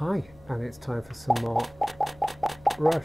Hi, and it's time for some more Rush.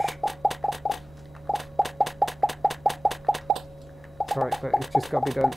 Sorry, but it's just got to be done.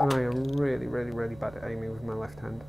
And I am really, really, really bad at aiming with my left hand.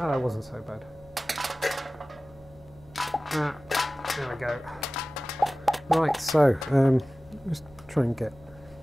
Oh, that wasn't so bad. Ah, there we go. Right, so, um, just try and get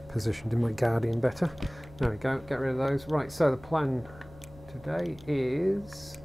positioned in my Guardian better. There we go, get rid of those. Right, so the plan today is,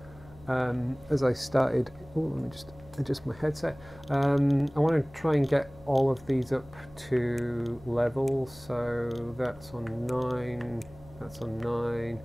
um, as I started, oh, let me just adjust my headset. Um, I want to try and get all of these up to level, so that's on 9, that's on 9,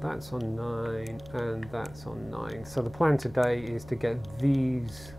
that's on 9, and that's on 9. So the plan today is to get these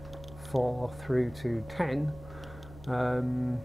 four through to 10. Um,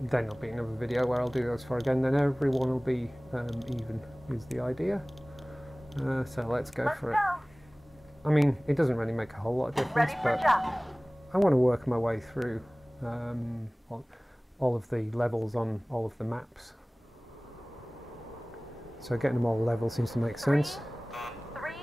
then there'll be another video where I'll do those four again, then everyone will be um, even, is the idea. Uh, so let's go Let's for go. it. I mean, it doesn't really make a whole lot of difference, but. I want to work my way through um, all, all of the levels on all of the maps. So getting them all level seems to make sense. Three,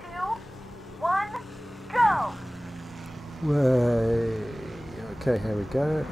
two, one, go. Way. Okay, here we go.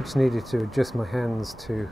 Just needed to adjust my hands to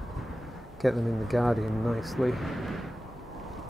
get them in the Guardian nicely.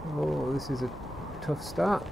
Oh, this is a tough start.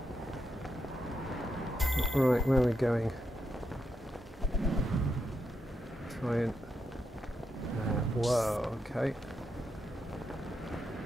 Right, where are we going? Try and... Uh, whoa, okay.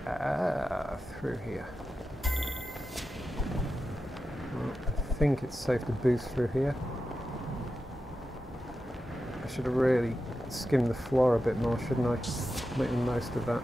Ah, through here. Well, I think it's safe to boost through here. I should have really skimmed the floor a bit more, shouldn't I? Make the most of that.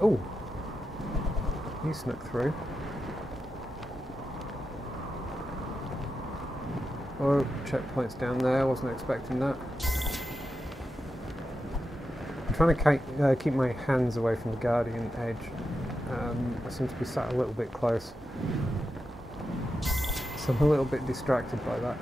Oh! He snuck through. Oh, checkpoint's down there, wasn't expecting that. I'm trying to keep, uh, keep my hands away from the Guardian edge. Um, I seem to be sat a little bit close. So I'm a little bit distracted by that.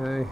Okay.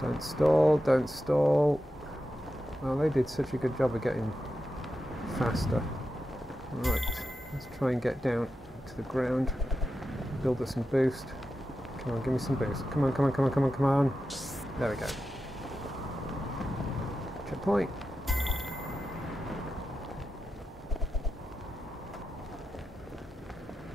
Don't stall, don't stall. Well, they did such a good job of getting faster. Right, let's try and get down to the ground. Build us some boost. Come on, give me some boost. Come on, come on, come on, come on, come on. There we go. Checkpoint.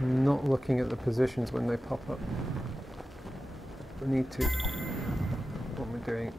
Not looking at the positions when they pop up. I need to. What am I doing?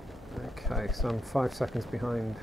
Okay, so I'm five seconds behind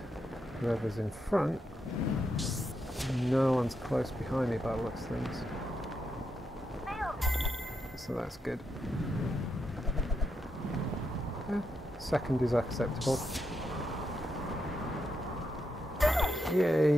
whoever's in front. No one's close behind me by the looks of things, so that's good. Yeah, second is acceptable. Yay!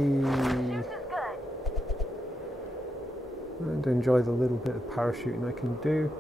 And enjoy the little bit of parachuting I can do.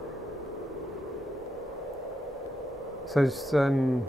So um,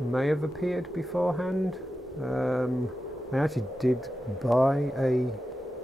may have appeared beforehand. Um, I actually did buy a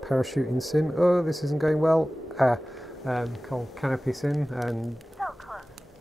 parachuting sim. Oh, this isn't going well. Ah, um, called Canopy Sim, and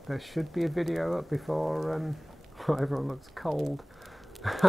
there should be a video up before um, everyone looks cold.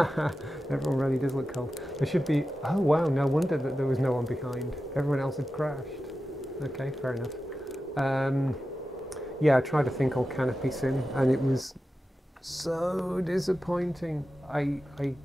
everyone really does look cold. There should be. Oh wow! No wonder that there was no one behind. Everyone else had crashed. Okay, fair enough. Um, yeah, I tried a thing called Canopy Sim, and it was so disappointing. I I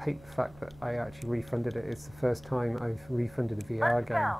hate the fact that I actually refunded it. It's the first time I've refunded a VR game.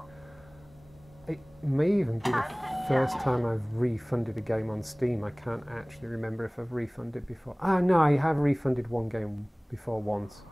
It may even be the first time I've refunded a game on Steam. I can't actually remember if I've refunded before. Ah, no, I have refunded one game before once.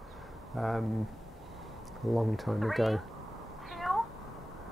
Um, a long time ago. Two,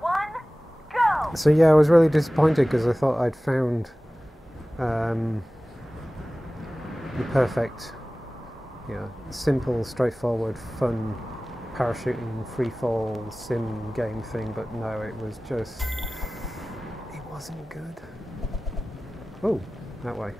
one, go. So yeah, I was really disappointed because I thought I'd found um, the perfect, you know, simple, straightforward, fun parachuting, free fall sim game thing, but no, it was just, it wasn't good. Oh, that way.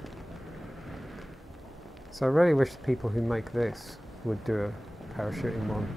So I really wish the people who make this would do a parachuting one,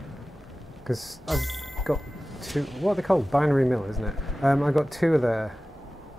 because I've got two. What are they called? Binary Mill, isn't it? Um, I got two of their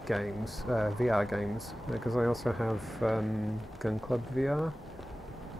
games, uh, VR games, because I also have um, Gun Club VR.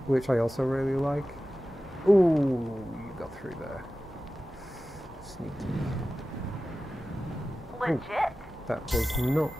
which I also really like. Ooh, you got through there. Sneaky. Legit. That was not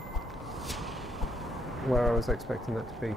where I was expecting that to be.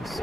Just.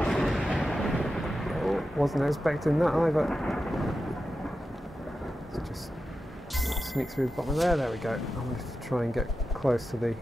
Oh, wasn't expecting that either. Let's just sneak through the bottom of there. There we go. I'm going to try and get close to the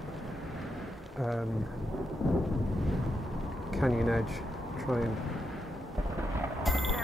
um, canyon edge. Try and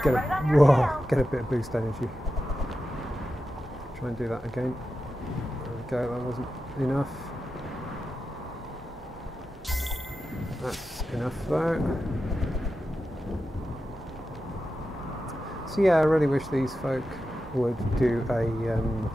get a whoa, get a bit of boost energy. Try and do that again. There we go. That wasn't enough. That's enough though. So yeah, I really wish these folk would do a um,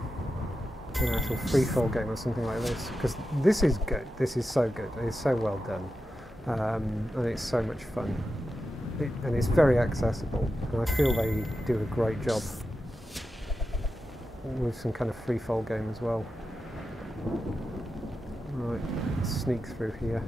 an actual free fall game or something like this because this is good. This is so good. It's so well done, um, and it's so much fun. It, and it's very accessible, and I feel they do a great job with some kind of free fall game as well. Right, sneak through here.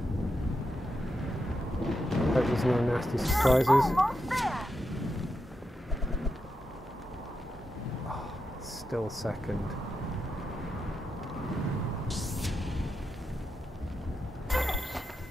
Hope there's no nasty surprises. There. Still second.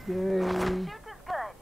Yay! Chute is good.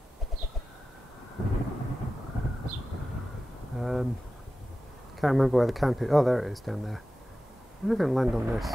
Um, can't remember where the camp is. Oh, there it is down there. I wonder if I can land on this.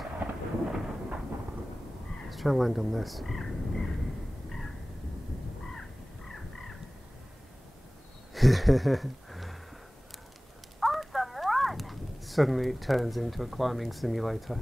Let's try and land on this. Awesome run. Suddenly it turns into a climbing simulator.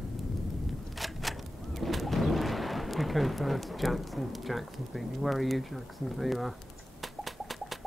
Came first? Jackson. Jackson thingy. Where are you, Jackson? There you are.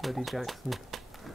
Bloody Jackson.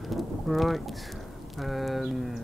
Right. Um,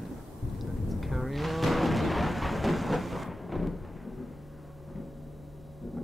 let's carry on.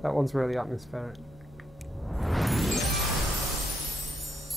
That one's really atmospheric.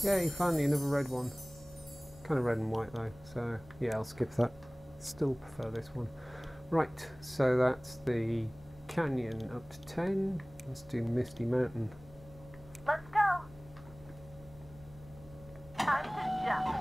Yay, finally another red one. Kind of red and white though, so yeah, I'll skip that. Still prefer this one. Right, so that's the canyon up to 10. Let's do Misty Mountain. Let's go. Time to jump.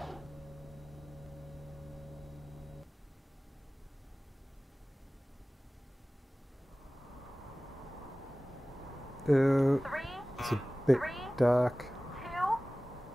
Uh, Three, it's a bit Three. dark. two,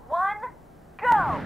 one, go.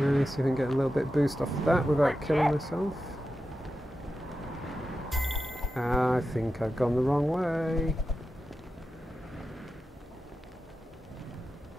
Okay, see if I can get a little bit boost off that without killing myself. I think I've gone the wrong way.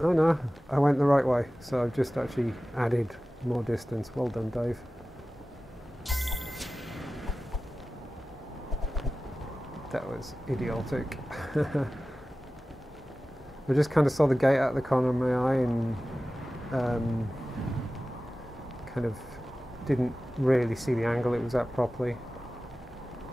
Oh no, I went the right way, so I've just actually added more distance. Well done, Dave. That was idiotic. I just kind of saw the gate out of the corner of my eye and um, kind of didn't really see the angle it was at properly.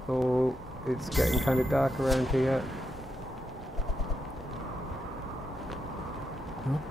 Oh, it's getting kind of dark around here.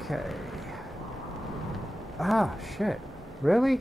Okay. Ah, shit. Really?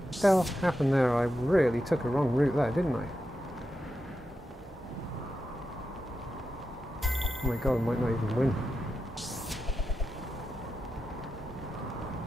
What the hell happened there? I really took a wrong route there, didn't I? My god, I might not even win.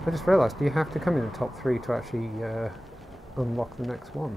I just realised, do you have to come in the top three to actually uh, unlock the next one?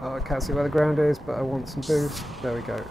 Oh, I can't see where the ground is, but I want some boost. There we go.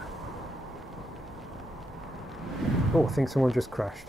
Oh, I think someone just crashed.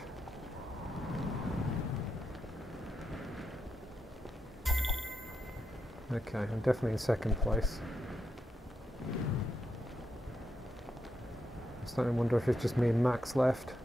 Okay, I'm definitely in second place. Starting to wonder if it's just me and Max left.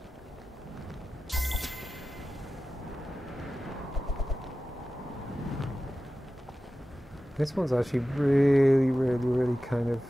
This one's actually really, really, really kind of,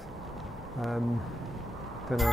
um, don't know,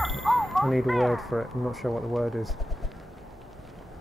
I need a word for it, I'm not sure what the word is.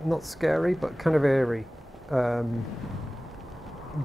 Not scary, but kind of eerie, um,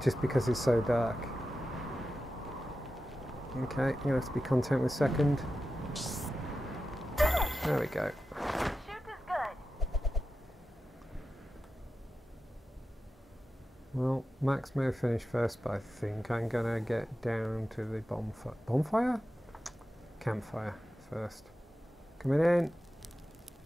just because it's so dark. Okay, you have to be content with second. There we go. Well, Max may have finished first, but I think I'm gonna get down to the bonfire. Bonfire? Campfire first. Coming in.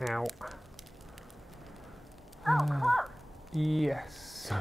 Out. Oh, uh, yes.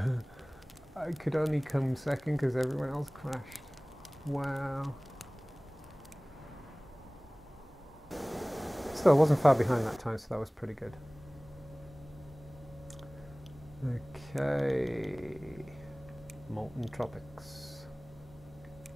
I could only come second because everyone else crashed. Wow. Still, I wasn't far behind that time, so that was pretty good. Okay. Molten Tropics.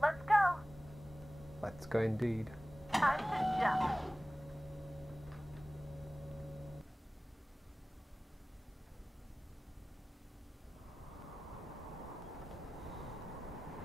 Let's go. Let's go indeed. Time to jump.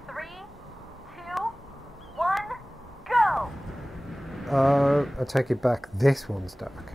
Three, two, one, go! Uh, I take it back. This one's dark.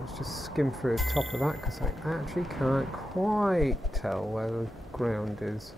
Let's just skim through the top of that because I actually can't quite tell where the ground is.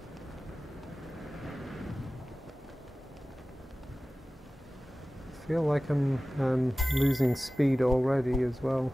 I feel like I'm um, losing speed already as well.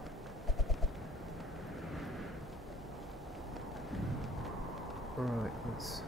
Right, let's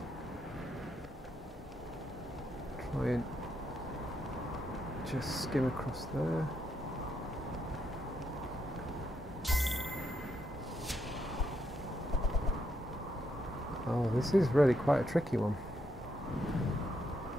try and just skim across there. Oh, this is really quite a tricky one.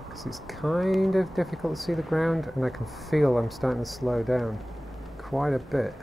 Because it's kind of difficult to see the ground and I can feel I'm starting to slow down quite a bit.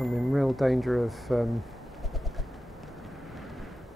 I'm in real danger of um,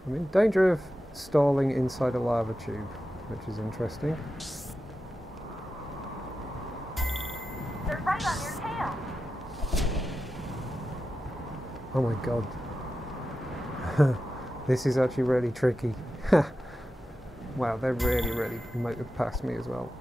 I'm in danger of stalling inside a lava tube, which is interesting. They're right on your tail. Oh my god. this is actually really tricky. wow, they're really, really might have passed me as well.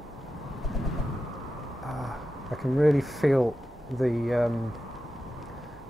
Ah, I can really feel the, um,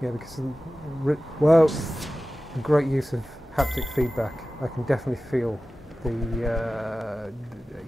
yeah, because, of the ri- well, great use of haptic feedback. I can definitely feel the, uh,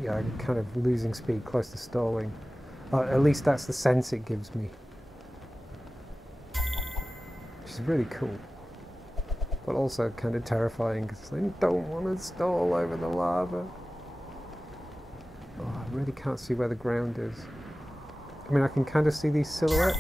yeah, kind of losing speed, close to stalling. Uh, at least that's the sense it gives me. Which is really cool. But also kind of terrifying because I don't want to stall over the lava. Oh, I really can't see where the ground is. I mean, I can kind of see these silhouettes.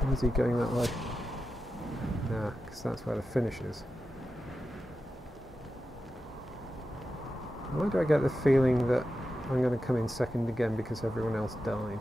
Why is he going that way? Because that's where the finish is. Why do I get the feeling that I'm going to come in second again because everyone else died?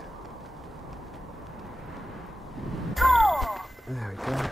There we go.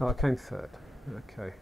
Oh, I came third. Okay.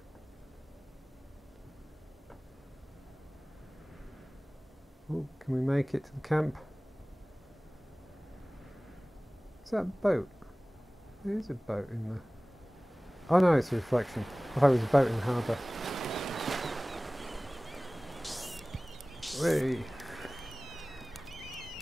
Oh, can we make it to the camp? Is that a boat? There is a boat in the... Oh no, it's a reflection. I thought it was a boat in the harbour. Whee!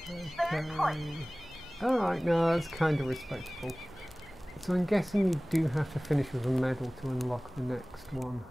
Okay. Alright, no, that's kind of respectable. So I'm guessing you do have to finish with a medal to unlock the next one.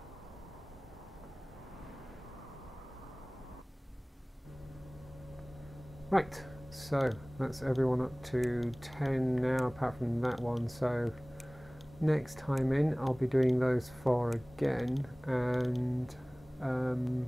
Right, so that's everyone up to 10 now apart from that one. So next time in I'll be doing those four again and um,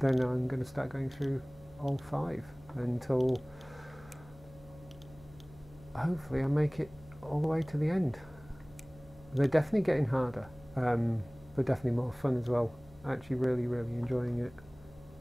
then I'm going to start going through all five until hopefully I make it all the way to the end. They're definitely getting harder. Um, they're definitely more fun as well. Actually, really, really enjoying it.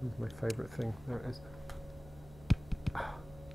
This is my favourite thing. There it is.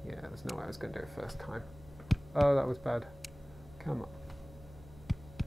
Yeah, there's no way I was going to do it first time. Oh, that was bad. Come on.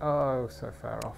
Oh, so far off.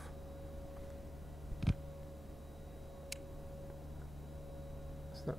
What's that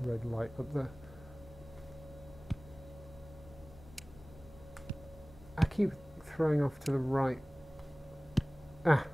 red light up there? I keep throwing off to the right. Ah.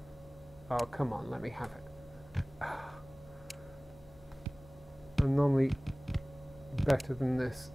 Oh, come on, let me have it. Ah. I'm normally better than this.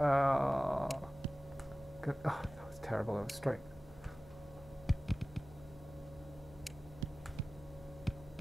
Uh, oh, that was terrible. That was straight.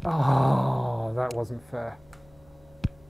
Oh, that wasn't fair.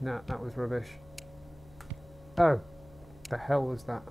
No, that was rubbish. Oh, the hell was that?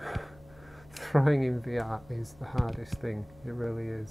Throwing in VR is the hardest thing. It really is.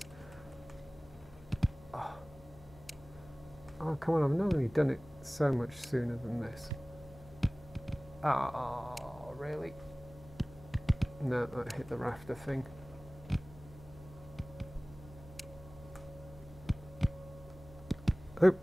Oh, oh come on, I've normally done it so much sooner than this. Oh, really? No, that hit the rafter thing. Oh.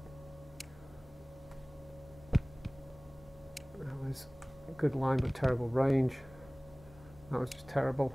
That was a good line but terrible range. That was just terrible.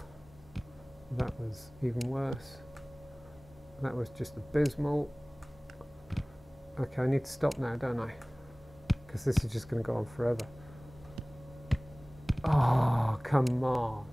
That was even worse. That was just abysmal. Okay, I need to stop now, don't I? Because this is just going to go on forever. Oh, come on.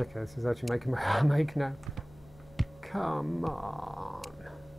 Okay, this is actually making my arm ache now. Come on.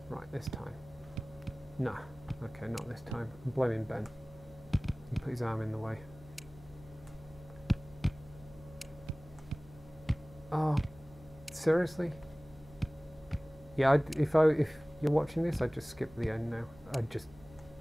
Right, this time. No. Okay, not this time. I'm blaming Ben. He put his arm in the way. Oh, seriously? Yeah, I'd, if I if you're watching this, I'd just skip the end now. I'd just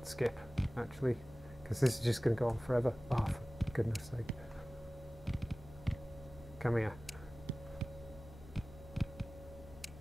skip, actually, because this is just going to go on forever. Oh, for goodness sake. Come here.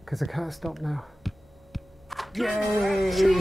Because I can't stop now. Yay!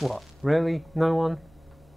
what? Really? No one?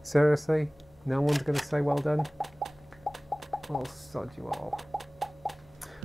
Seriously? No one's going to say well done? I'll sod you all.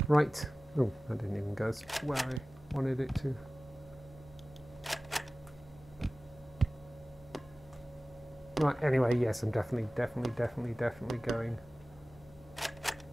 Right. Oh, that didn't even go where I wanted it to. Right, anyway, yes, I'm definitely, definitely, definitely, definitely going.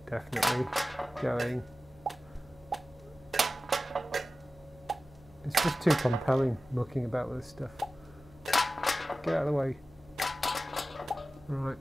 Definitely going. It's just too compelling looking about with this stuff. Get out of the way. Right.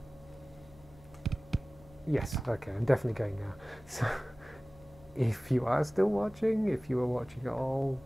Yes, okay, I'm definitely going now. So, if you are still watching, if you are watching at all,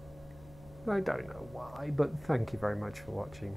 I don't know why, but thank you very much for watching,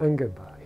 and goodbye.